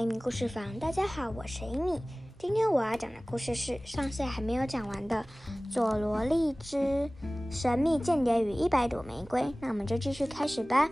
艾米故事房，大家好，我是艾米。今天我要讲的故事是上次还没有讲完的《佐罗利之神秘间谍与一百朵玫瑰》。那我们就继续开始吧。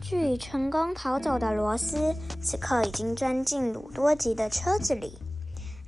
据成功逃走的罗斯，此刻已经钻进鲁多吉的车子里。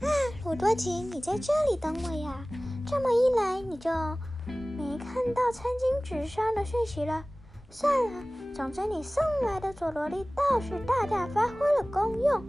啊，鲁多吉，你在这里等我呀？这么一来，你就没看到餐巾纸上的讯息了。算了，总之你送来的佐罗利倒是大大发挥了功用。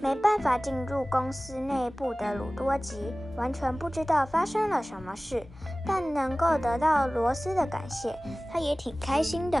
没办法进入公司内部的鲁多吉完全不知道发生了什么事，但能够得到罗斯的感谢，他也挺开心的。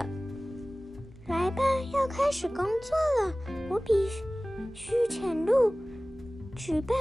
来吧，要开始工作了，我必须潜入举办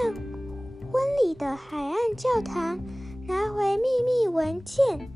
婚礼的海岸教堂，拿回秘密文件。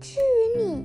至于你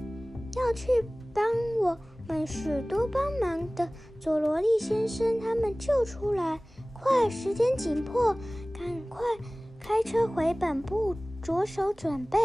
要去帮我们许多帮忙的佐罗利先生他们救出来，快，时间紧迫，赶快开车回本部着手准备。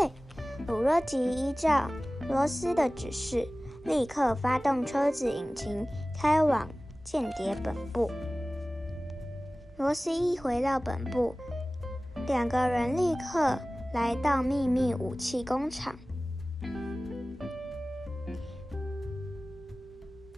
鲁若吉依照罗斯的指示，立刻发动车子引擎，开往间谍本部。罗斯一回到本部，两个人立刻来到秘密武器工厂。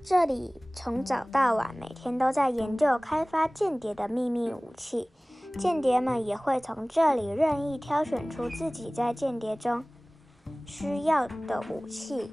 这里从早到晚，每天都在研究开发间谍的秘密武器。间谍们也会从这里任意挑选出自己在间谍中需要的武器。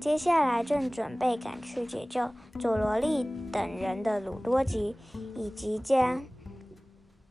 接下来正准备赶去解救佐罗利等人的鲁多吉，以及将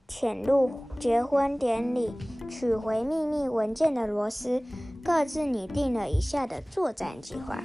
潜入结婚典礼取回秘密文件的罗斯，各自拟定了以下的作战计划。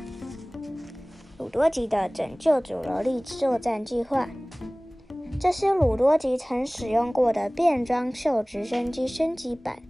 鲁多吉的拯救佐罗莉作战计划，这是鲁多吉曾使用过的变装秀直升机升级版。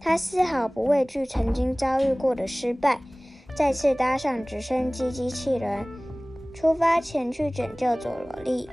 他丝毫不畏惧曾经遭遇过的失败，再次搭上直升机机器人，出发前去拯救佐罗莉。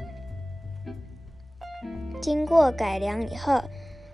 经过改良以后，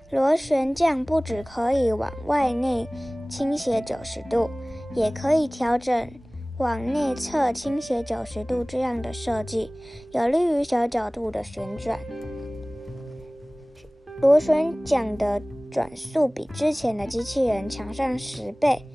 螺旋桨不只可以往外内倾斜九十度，也可以调整。往内侧倾斜九十度，这样的设计有利于小角度的旋转。螺旋桨的转速比之前的机器人强上十倍。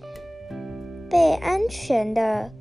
被安全的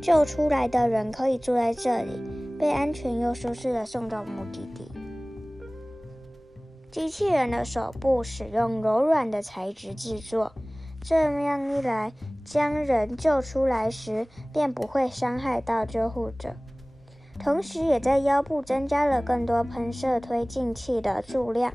救出来的人可以坐在这里，被安全又舒适的送到目的地。机器人的手部使用柔软的材质制作。这样一来，将人救出来时便不会伤害到救护者，同时也在腰部增加了更多喷射推进器的数量，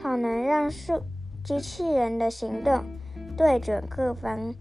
好能让数机器人的行动对准各方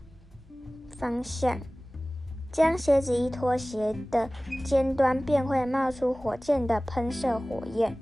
方向。将鞋子一脱，鞋的尖端便会冒出火箭的喷射火焰，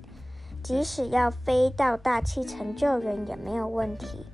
即使要飞到大气层救人也没有问题。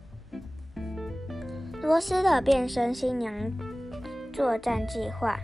罗斯的变身新娘作战计划。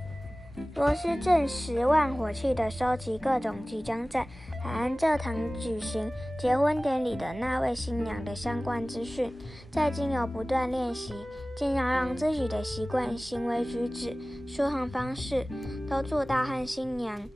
罗斯正十万火气地收集各种即将在海岸教堂举行结婚典礼的那位新娘的相关资讯，在经由不断练习，尽量让自己的习惯、行为举止、说话方式都做到和新娘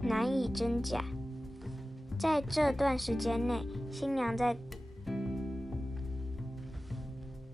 难以真假。在这段时间内，新娘在。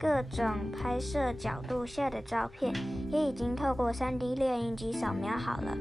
各种拍摄角度下的照片也已经透过 3D 猎印机扫描好了，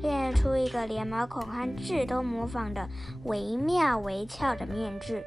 练出一个连毛孔和痣都模仿的惟妙惟肖的面具，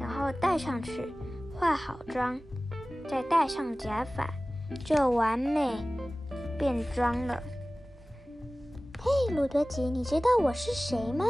然后戴上去，化好妆，再戴上假发，就完美变装了。嘿，鲁德吉，你知道我是谁吗？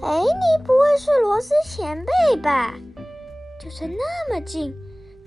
哎，你不会是罗斯前辈吧？就算那么近。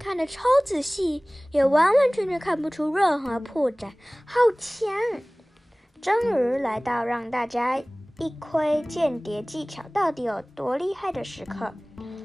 看得超仔细，也完完全全看不出任何破绽，好强！终于来到让大家一窥间谍技巧到底有多厉害的时刻。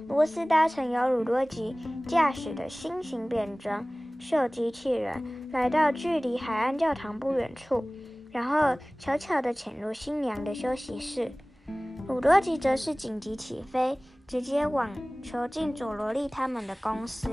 罗斯搭乘由鲁多吉驾驶的新型变装秀机器人，来到距离海岸教堂不远处，然后悄悄地潜入新娘的休息室。鲁多吉则是紧急起飞，直接往囚禁佐罗利他们的公司。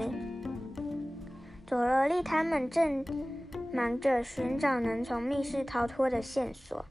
佐罗利他们正忙着寻找能从密室逃脱的线索。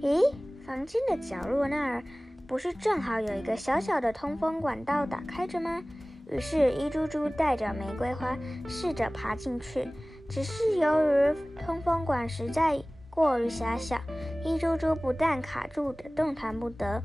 咦，房间的角落那儿不是正好有一个小小的通风管道打开着吗？于是，一猪猪带着玫瑰花试着爬进去，只是由于通风管实在过于狭小，一猪猪不但卡住的动弹不得，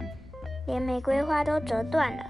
连玫瑰花都折断了。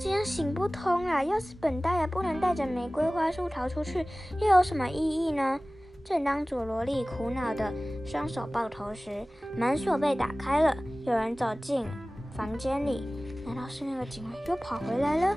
这样行不通啊！要是本大爷不能带着玫瑰花束逃出去，又有什么意义呢？正当佐罗莉苦恼的双手抱头时，门锁被打开了，有人走进房间里。难道是那个警卫又跑回来了？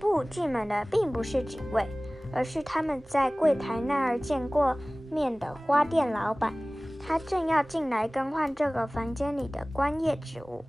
不，进门的并不是警卫，而是他们在柜台那儿见过面的花店老板。他正要进来更换这个房间里的观叶植物。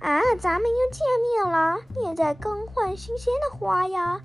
啊，咱们又见面了！你也在更换新鲜的花呀？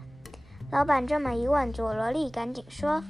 老板这么一问，佐罗莉赶紧说：“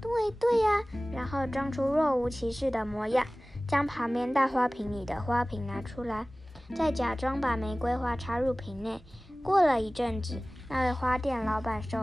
对对呀。”然后装出若无其事的模样，将旁边大花瓶里的花瓶拿出来，再假装把玫瑰花插入瓶内。过了一阵子，那位花店老板手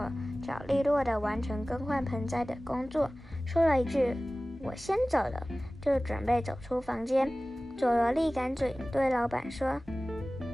脚利落地完成更换盆栽的工作，说了一句：“我先走了。”就准备走出房间。佐罗莉赶紧对老板说。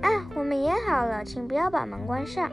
啊，我们也好了，请不要把门关上。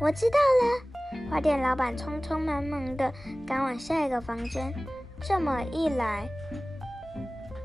我知道了。花店老板匆匆忙忙地赶往下一个房间。这么一来，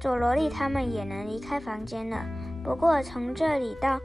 佐罗莉他们也能离开房间了。不过，从这里到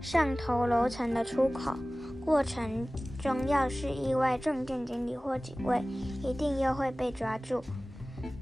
上头楼层的出口，过程中要是意外撞见经理或警卫，一定又会被抓住，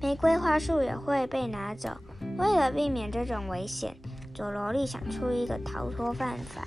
玫瑰花束也会被拿走。为了避免这种危险。佐罗莉想出一个逃脱办法。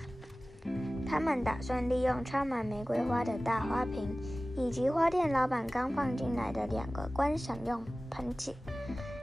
他们打算利用插满玫瑰花的大花瓶，以及花店老板刚放进来的两个观赏用盆景，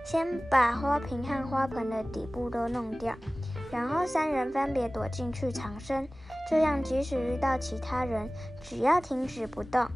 先把花瓶和花盆的底部都弄掉，然后三人分别躲进去藏身。这样，即使遇到其他人，只要停止不动，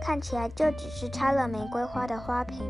看起来就只是插了玫瑰花的花瓶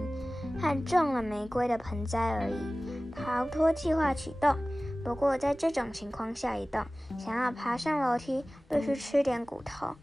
和种了玫瑰的盆栽而已。逃脱计划启动。不过，在这种情况下移动，想要爬上楼梯，必须吃点骨头。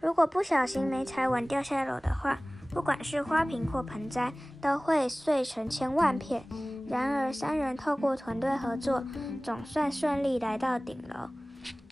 如果不小心没踩稳掉下楼的话，不管是花瓶或盆栽，都会碎成千万片。然而，三人透过团队合作，总算顺利来到顶楼。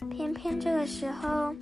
偏偏这个时候，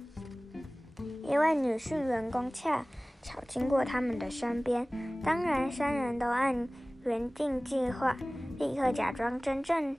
一位女性员工恰巧经过他们的身边。当然，三人都按原定计划，立刻假装真正。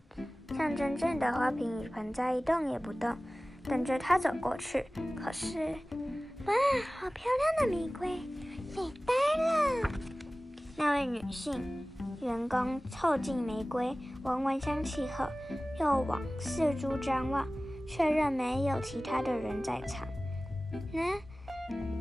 像真正的花瓶与盆栽一动也不动，等着他走过去。可是，哇，好漂亮的玫瑰，美呆了！那位女性员工凑近玫瑰，闻闻香气后，又往四周张望，确认没有其他的人在场。拿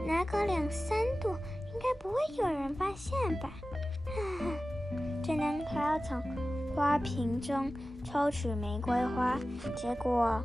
拿个两三朵，应该不会有人发现吧？哈哈，他要从花瓶中。抽取玫瑰花，结果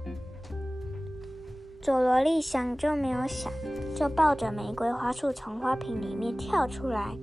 佐罗莉想就没有想，就抱着玫瑰花束从花瓶里面跳出来。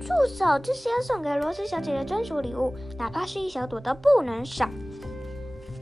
住手！这是要送给罗斯小姐的专属礼物，哪怕是一小朵都不能少。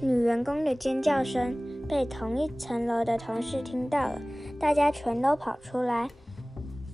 女员工的尖叫声被同一层楼的同事听到了，大家全都跑出来。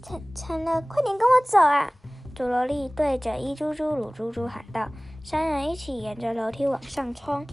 惨惨了，快点跟我走啊！佐罗莉对着一猪猪、鲁猪猪喊道。三人一起沿着楼梯往上冲。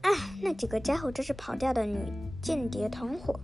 啊，那几个家伙这是跑掉的女间谍同伙，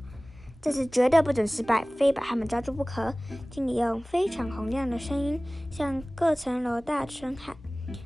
这次绝对不准失败，非把他们抓住不可！经理用非常洪亮的声音向各层楼大声喊。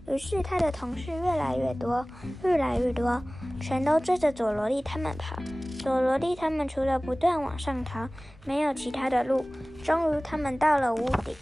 于是他的同事越来越多，越来越多，全都追着佐罗莉他们跑。佐罗莉他们除了不断往上逃，没有其他的路。终于，他们到了屋顶。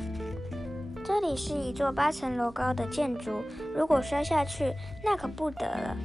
这里是一座八层楼高的建筑，如果摔下去，那可不得了。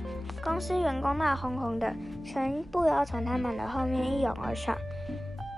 公司员工闹哄哄的，全部要从他们的后面一涌而上。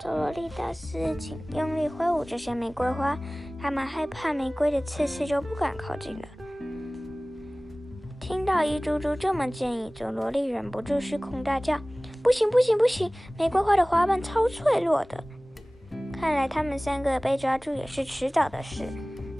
佐罗莉大师，请用力挥舞这些玫瑰花，他们害怕玫瑰的刺刺，就不敢靠近了。听到一猪猪这么建议，佐罗莉忍不住失控大叫：“不行不行不行！玫瑰花的花瓣超脆弱的。”看来他们三个被抓住也是迟早的事。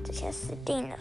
这下死定了！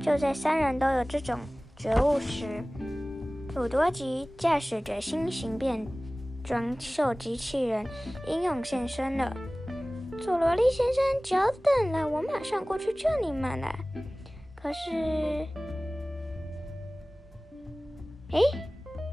就在三人都有这种觉悟时，鲁多吉驾驶着新型变装秀机器人英勇现身了。佐罗利先生，久等了，我马上过去救你们了。可是，哎，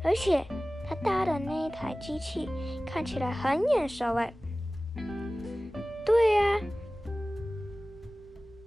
而且他搭的那一台机器看起来很眼熟哎。对呀，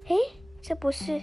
哎，这不是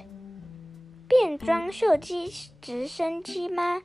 变装秀机直升机吗？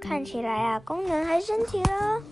看起来啊，功能还升级了，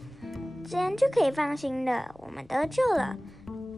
这样就可以放心了，我们得救了。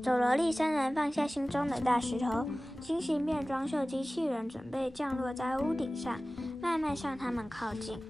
佐罗利三人放下心中的大石头，新型变装秀机器人准备降落在屋顶上，慢慢向他们靠近。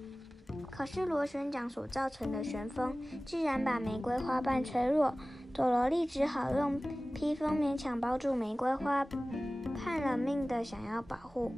可是螺旋桨所造成的旋风，竟然把玫瑰花瓣吹落。朵罗莉只好用披风勉强包住玫瑰花，拼了命的想要保护。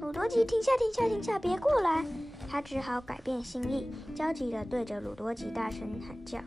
鲁多吉，停下，停下，停下，别过来！他只好改变心意，焦急地对着鲁多吉大声喊叫。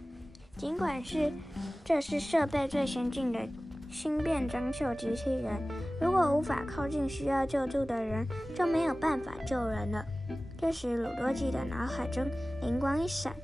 尽管是这是设备最先进的新变装秀机器人，如果无法靠近需要救助的人，就没有办法救人了。这时，鲁多吉的脑海中灵光一闪：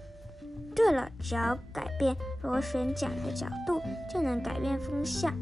对了，只要改变螺旋桨的角度，就能改变风向。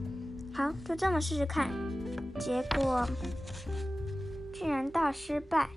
好，就这么试试看。结果竟然大失败！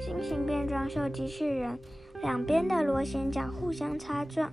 新型变装秀机器人两边的螺旋桨互相擦撞。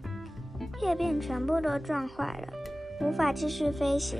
叶片全部都撞坏了，无法继续飞行。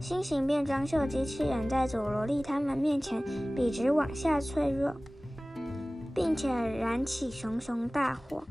新型变装秀机器人在佐罗利他们面前笔直往下脆弱，并且燃起熊熊大火。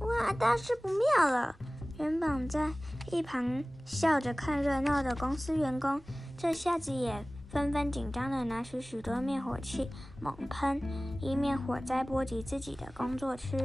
哇，大事不妙了！原本在一旁笑着看热闹的公司员工，这下子也纷纷紧张地拿出许多灭火器猛喷，以免火灾波及自己的工作区。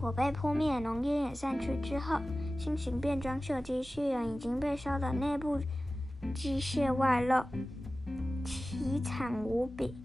火被扑灭，浓烟也散去之后，新型变装秀机器人已经被烧得内部机械外露，凄惨无比。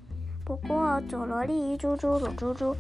不过，佐罗利、一猪猪、鲁猪猪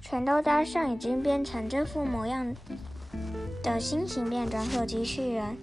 全都搭上已经变成这副模样的新型变装秀机器人。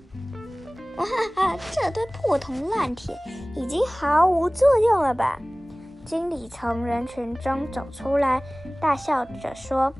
哇哈哈！这堆破铜烂铁已经毫无作用了吧？经理从人群中走出来，大笑着说。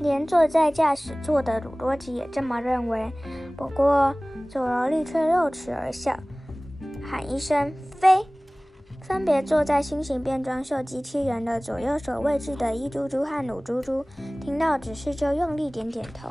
连坐在驾驶座的鲁多吉也这么认为。不过，佐罗利却露齿而笑，喊一声“飞”，分别坐在新型变装秀机器人的左右手位置的伊猪猪和鲁猪猪，听到指示就用力点点头，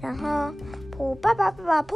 然后“噗叭叭叭叭噗”，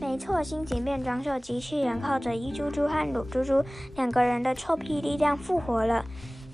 没错，新型变装秀机器人靠着伊猪猪和鲁猪猪两个人的臭屁力量复活了，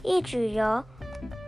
一举由。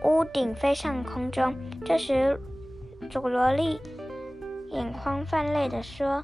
屋顶飞上空中，这时，佐罗利眼眶泛泪地说：“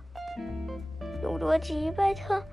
鲁多吉，拜托，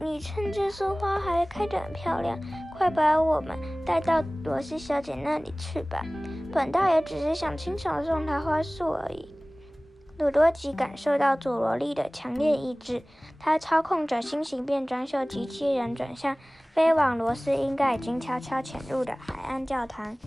你趁这束花还开得很漂亮，快把我们带到罗斯小姐那里去吧。本大爷只是想亲手送她花束而已。”鲁多吉感受到佐罗利的强烈意志，他操控着新型变装秀机器人转向。飞往罗斯应该已经悄悄潜入的海岸教堂，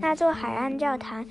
那座海岸教堂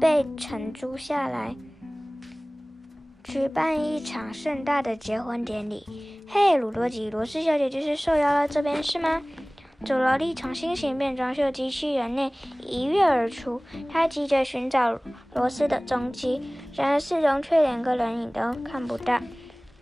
被承租下来，举办一场盛大的结婚典礼。嘿，鲁多吉，罗斯小姐就是受邀到这边是吗？佐罗利从新型变装秀机器人内一跃而出，他急着寻找罗斯的踪迹，然而四周却连个人影都看不到。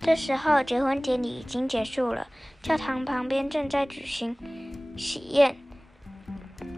这时候，结婚典礼已经结束了，教堂旁边正在举行喜宴。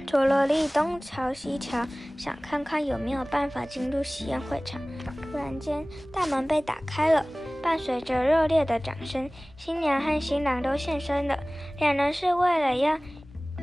佐罗利东瞧西瞧，想看看有没有办法进入喜宴会场。突然间，大门被打开了，伴随着热烈的掌声，新娘和新郎都现身了。两人是为了要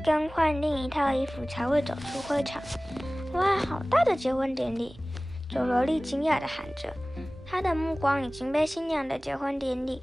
更换另一套衣服才会走出会场。哇，好大的结婚典礼！佐罗利惊讶地喊着。他的目光已经被新娘的结婚典礼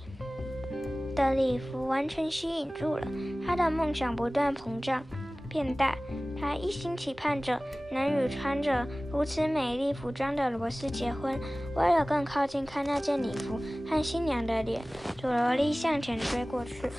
的礼服完全吸引住了，他的梦想不断膨胀变大，他一心期盼着能与穿着如此美丽服装的罗斯结婚。为了更靠近看那件礼服和新娘的脸，佐罗利向前追过去。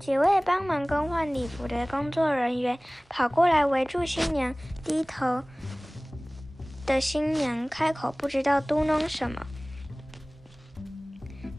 几位帮忙更换礼服的工作人员跑过来围住新娘，低头的新娘开口不知道嘟囔什么。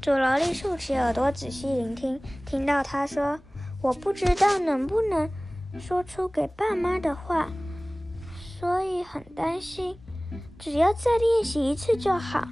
佐罗利竖起耳朵仔细聆听，听到他说：“我不知道能不能说出给爸妈的话，所以很担心。只要再练习一次就好。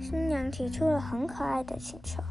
新娘提出了很可爱的请求，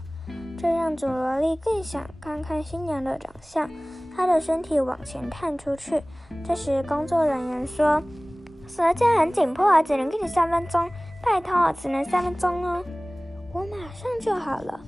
这让佐罗莉更想看看新娘的长相。她的身体往前探出去。这时，工作人员说：“时间很紧迫啊，只能给你三分钟，拜托，只能三分钟哦。”我马上就好了。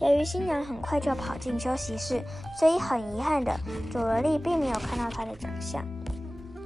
由于新娘很快就跑进休息室，所以很遗憾的，佐罗莉并没有看到她的长相。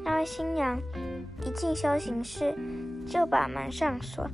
那位新娘一进修行室，就把门上锁。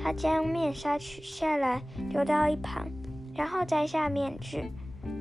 她将面纱取下来，丢到一旁，然后摘下面具。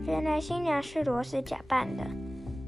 原来新娘是罗斯假扮的。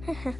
呵呵，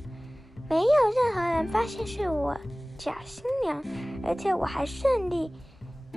没有任何人发现是我假新娘，而且我还顺利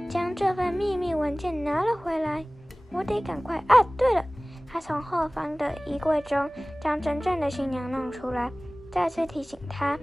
将这份秘密文件拿了回来。我得赶快啊！对了，他从后方的衣柜中将真正的新娘弄出来，再次提醒她。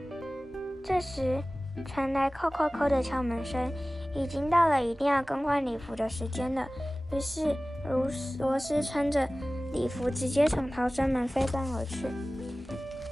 这时传来“叩叩叩”的敲门声，已经到了一定要更换礼服的时间了。于是，罗罗斯穿着礼服直接从逃生门飞奔而去，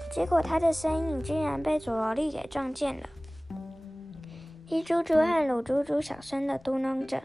结果他的身影竟然被佐罗莉给撞见了。伊猪猪和鲁猪猪小声的嘟囔着，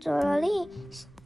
佐罗莉。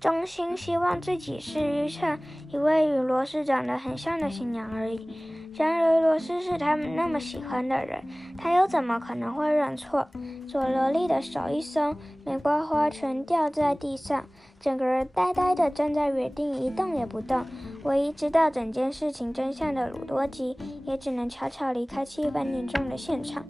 衷心希望自己是遇上一位与罗斯长得很像的新娘而已。然而罗斯是他们那么喜欢的人，他又怎么可能会认错？佐罗莉的手一松，玫瑰花全掉在地上，整个人呆呆地站在原地一动也不动。唯一知道整件事情真相的鲁多吉，也只能悄悄离开气氛凝重的现场，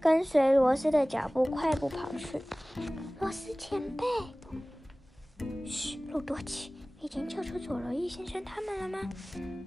跟随罗斯的脚步快步跑去。罗斯前辈。嘘，鲁多奇，已经救出佐罗伊先生他们了吗？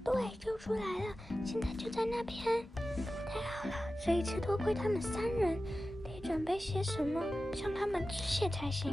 对，救出来了，现在就在那边。太好了，这一次多亏他们三人，得准备些什么向他们致谢才行。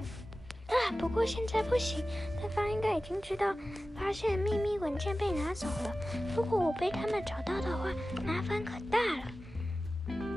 啊，不过现在不行，对方应该已经知道，发现秘密文件被拿走了。如果我被他们找到的话，麻烦可大了。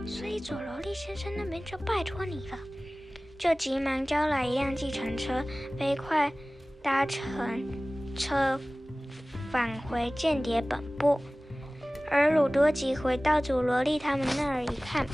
所以佐罗利先生那边就拜托你了。就急忙叫来一辆计程车，飞快搭乘车返回间谍本部。而鲁多吉回到佐罗利他们那儿一看，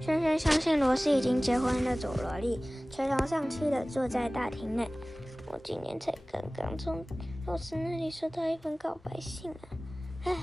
深深相信罗斯已经结婚的佐罗利，垂头丧气地坐在大厅内。我今年才刚刚从罗斯那里收到一封告白信啊！唉，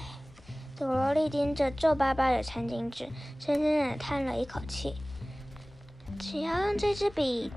佐罗莉盯着皱巴巴的餐巾纸，深深地叹了一口气。只要用这支笔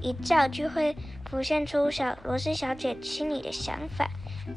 一照，就会浮现出小罗斯小姐心里的想法。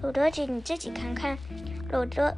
鲁多吉，你自己看看。鲁多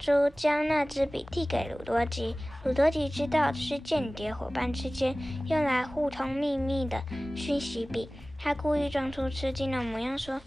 猪将那支笔递给鲁多吉。鲁多吉知道这是间谍伙伴之间用来互通秘密的讯息笔。他故意装出吃惊的模样，说：“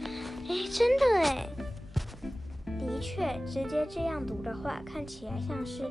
哎，真的哎，的确，直接这样读的话，看起来像是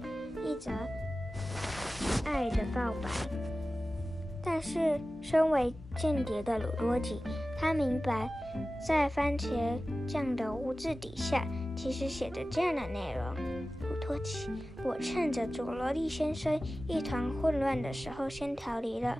一则爱的告白。”但是，身为间谍的鲁多吉，他明白，在番茄酱的污渍底下，其实写着这样的内容：鲁多吉，我趁着佐罗利先生一团混乱的时候先逃离了。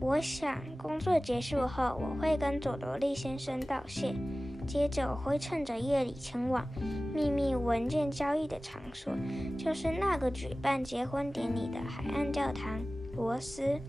我想，工作结束后，我会跟佐罗利先生道谢。接着，我会趁着夜里前往秘密文件交易的场所，就是那个举办结婚典礼的海岸教堂——罗斯。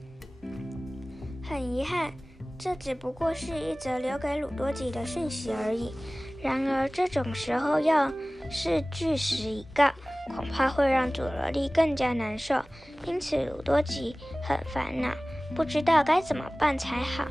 很遗憾，这只不过是一则留给鲁多吉的讯息而已。然而，这种时候要是据实以告，恐怕会让佐罗利更加难受。因此，鲁多吉很烦恼，不知道该怎么办才好。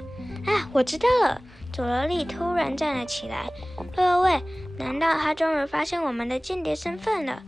啊，我知道了！佐罗利突然站了起来。各位，难道他终于发现我们的间谍身份了？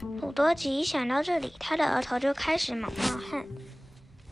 鲁多吉一想到这里，他的额头就开始猛冒汗。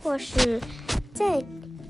或许，在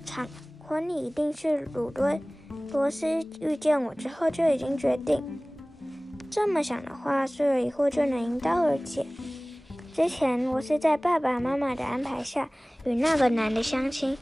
场婚礼一定是鲁多罗斯遇见我之后就已经决定。这么想的话，所有疑惑就能迎刃而解。之前罗斯在爸爸妈妈的安排下与那个男的相亲，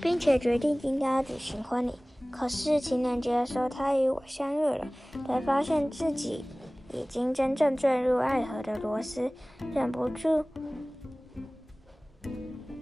并且决定今天要举行婚礼。可是情人节的时候，他与我相遇了，才发现自己已经真正坠入爱河的罗斯，忍不住。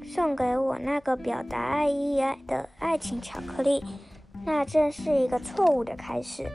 送给我那个表达爱意的爱情巧克力，那正是一个错误的开始。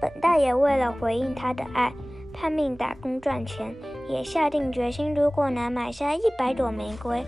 本大爷为了回应他的爱，拼命打工赚钱，也下定决心，如果能买下一百朵玫瑰，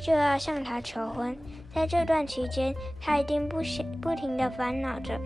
就要向他求婚。在这段期间，他一定不想不停地烦恼着，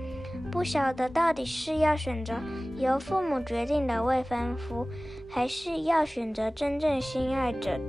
不晓得到底是要选择由父母决定的未婚夫，还是要选择真正心爱着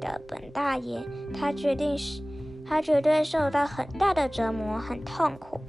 的本大爷。他决定是，他绝对受到很大的折磨，很痛苦。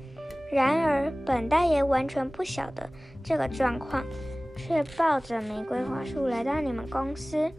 然而，本大爷完全不晓得这个状况，却抱着玫瑰花束来到你们公司。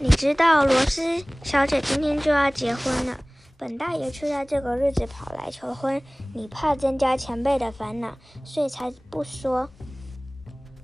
你知道罗斯小姐今天就要结婚了，本大爷却在这个日子跑来求婚。你怕增加前辈的烦恼，所以才不说。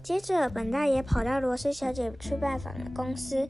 接着，本大爷跑到罗斯小姐去拜访的公司。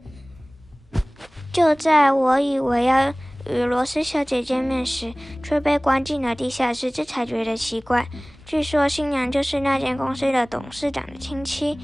就在我以为要与罗斯小姐见面时，却被关进了地下室，这才觉得奇怪。据说新娘就是那间公司的董事长的亲戚。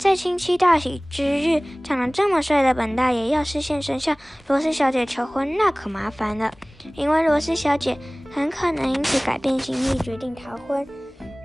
在亲戚大喜之日，长得这么帅的本大爷要是现身向罗斯小姐求婚，那可麻烦了。因为罗斯小姐很可能因此改变心意，决定逃婚。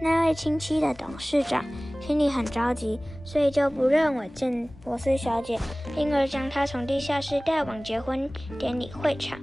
那位亲戚的董事长心里很着急，所以就不认我见罗斯小姐，因而将她从地下室带往结婚典礼会场。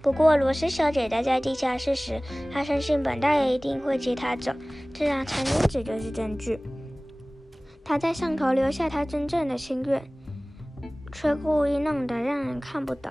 不过，罗斯小姐待在地下室时，她相信本大爷一定会接她走，这张餐巾纸就是证据。他在上头留下他真正的心愿，却故意弄得让人看不懂。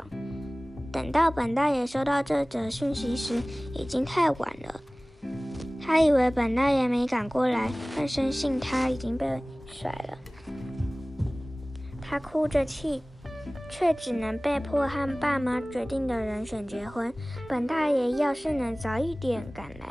等到本大爷收到这则讯息时，已经太晚了。他以为本大爷没赶过来，但深信他已经被甩了。他哭着气，却只能被迫和爸妈决定的人选结婚。本大爷要是能早一点赶来，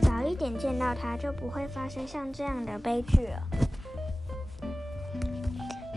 早一点见到他，就不会发生像这样的悲剧了。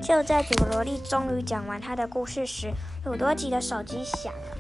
就在佐罗莉终于讲完他的故事时，鲁多吉的手机响了。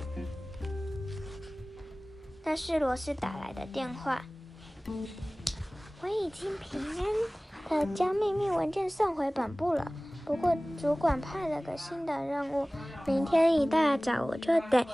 那是罗斯打来的电话。我已经平安的将秘密文件送回本部了，不过主管派了个新的任务，明天一大早我就得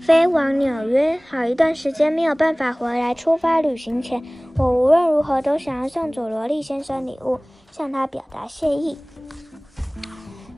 飞往纽约，好一段时间没有办法回来。出发旅行前，我无论如何都想要送佐罗莉先生礼物，向他表达谢意。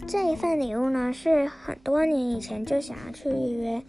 这一份礼物呢，是很多年以前就想要去预约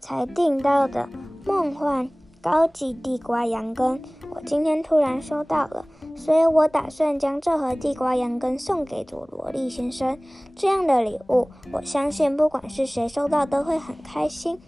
才订到的梦幻高级地瓜羊羹。我今天突然收到了，所以我打算将这盒地瓜羊羹送给佐罗利先生。这样的礼物，我相信不管是谁收到都会很开心。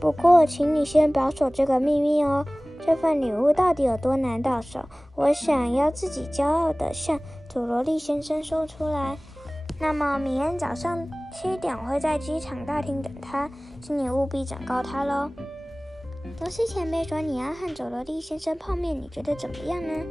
不过，请你先保守这个秘密哦。这份礼物到底有多难到手？我想要自己骄傲的向佐罗利先生说出来。那么，明天早上七点我会在机场大厅等他，请你务必转告他喽。罗斯前辈说你要和佐罗利先生碰面，你觉得怎么样呢？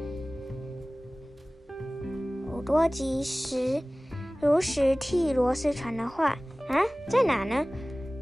鲁多吉时如实替罗斯传了话啊，在哪呢？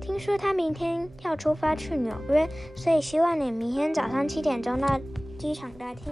听说他明天要出发去纽约，所以希望你明天早上七点钟到机场大厅。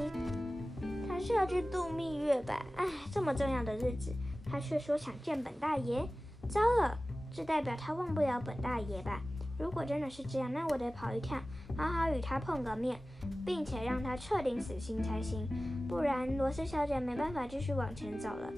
是要去度蜜月吧？哎，这么重要的日子。他却说想见本大爷，糟了，这代表他忘不了本大爷吧？如果真的是这样，那我得跑一趟，好好与他碰个面，并且让他彻底死心才行，不然罗斯小姐没办法继续往前走了。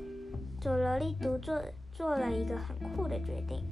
佐罗利独做做了一个很酷的决定。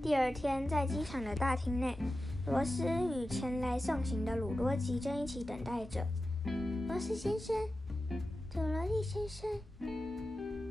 第二天，在机场的大厅内，罗斯与前来送行的鲁多吉正一起等待着。罗斯先生，佐罗利先生。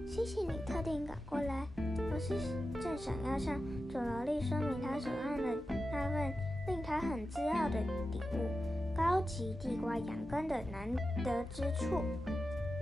谢谢你特地赶过来，罗斯正想要向佐罗利说明他手上的那份令他很自傲的礼物——高级地瓜羊羹的难得之处。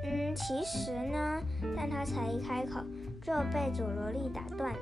嗯，其实呢，但他才一开口就被佐罗利打断了。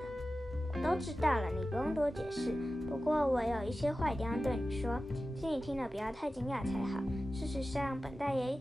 都知道了，你不用多解释。不过我有一些话一定要对你说，请你听了不要太惊讶才好。事实上，本大爷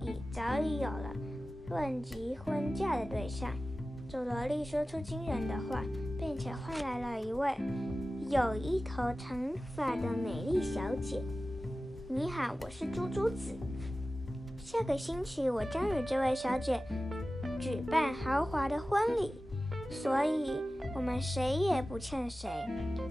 已早已有了。论及婚嫁的对象，佐罗莉说出惊人的话，并且换来了一位有一头长发的美丽小姐。你好，我是猪猪子。下个星期我将与这位小姐举办豪华的婚礼，所以我们谁也不欠谁。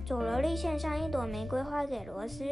佐罗莉献上一朵玫瑰花给罗斯，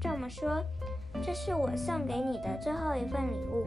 这么说。这是我送给你的最后一份礼物。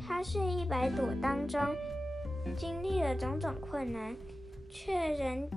它是一百朵当中经历了种种困难，却仍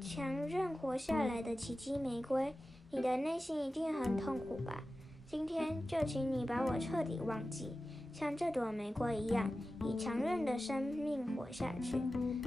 强韧活下来的奇迹玫瑰。你的内心一定很痛苦吧？今天就请你把我彻底忘记，像这朵玫瑰一样，以强韧的生命活下去，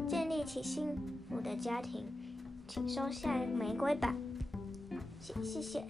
建立起幸福的家庭。请收下玫瑰吧。谢谢谢。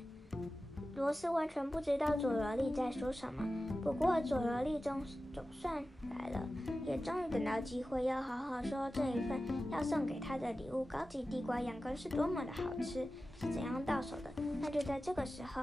罗斯完全不知道佐罗莉在说什么，不过佐罗莉总总算来了，也终于等到机会要好好说这一份要送给他的礼物——高级地瓜羊羹是多么的好吃，是怎样到手的。那就在这个时候，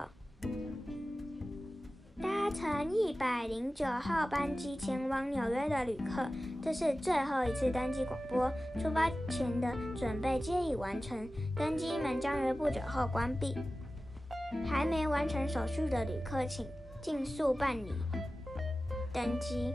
搭乘一百零九号班机前往纽约的旅客，这是最后一次登机广播。出发前的准备皆已完成，登机门将于不久后关闭。还没完成手续的旅客，请尽速办理登机。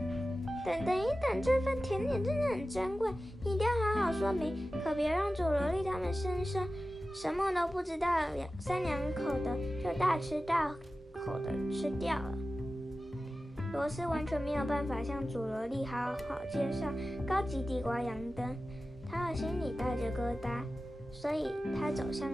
等等一等，这份甜点真的很珍贵，一定要好好说明，可别让佐罗莉他们先生什么都不知道，两三两口的就大吃大口的吃掉了。罗斯完全没有办法向佐罗莉好好介绍高级地瓜羊灯，他的心里带着疙瘩，所以他走向。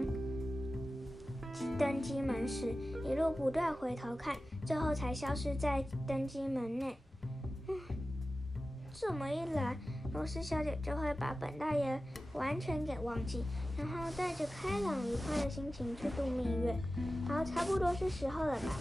登机门时，一路不断回头看，最后才消失在登机门内。嗯，这么一来，罗斯小姐就会把本大爷完全给忘记，然后带着开朗愉快的心情去度蜜月。好，差不多是时候了吧？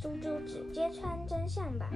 猪猪直接穿真相吧。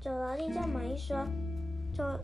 佐罗莉这么一说，佐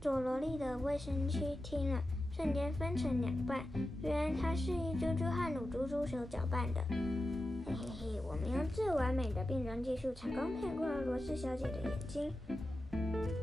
佐罗莉的卫生区听了。瞬间分成两半，原来它是一猪猪和乳猪猪手搅拌的。嘿嘿嘿，我们用最完美的变装技术，成功骗过了罗斯小姐的眼睛。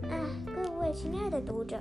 啊，各位亲爱的读者，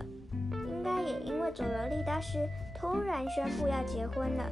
应该也因为佐罗莉大师突然宣布要结婚了，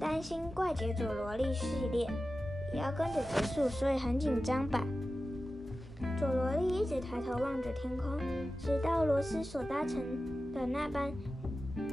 担心怪杰佐罗莉系列也要跟着结束，所以很紧张吧？佐罗莉一直抬头望着天空，直到罗斯所搭乘的那班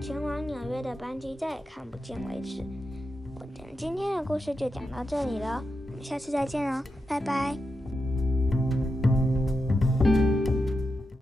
前往纽约的班机再也看不见为止。我们今天的故事就讲到这里了，我们下次再见哦，拜拜。